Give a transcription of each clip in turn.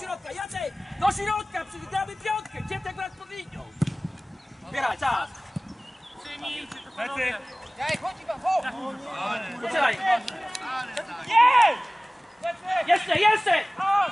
środka, Jacek! Do środka, przygamy piątkę! Gdzie te grać pod linią? Zbieraj, czas! Lecy! Poczekaj! Nie! Jeszcze, jeszcze!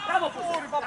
Brawo, kurwa,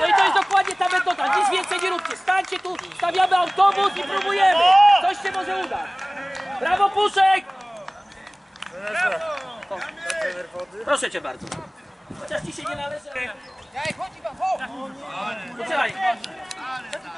No i to jest dokładnie ta metoda, nic więcej nie róbcie. Stańcie tu, stawiamy autobus i próbujemy. Coś się może udać. Brawo, Puszek! O. Proszę cię bardzo. Chociaż ci się nie należy. ale- Poczekaj!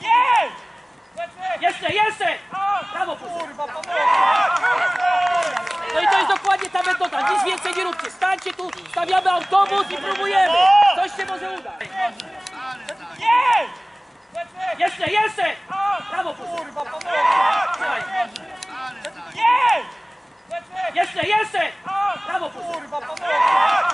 Nie! Jeszcze, jeszcze! Brawo, Puszek! No i to jest dokładnie ta metoda, nic więcej nie róbcie. Stańcie tu, stawiamy autobus i próbujemy. Coś się może udać. Nie! Jeszcze, jeszcze! Brawo, Puszek! Poczekaj. Nie! Jeszcze, jeszcze!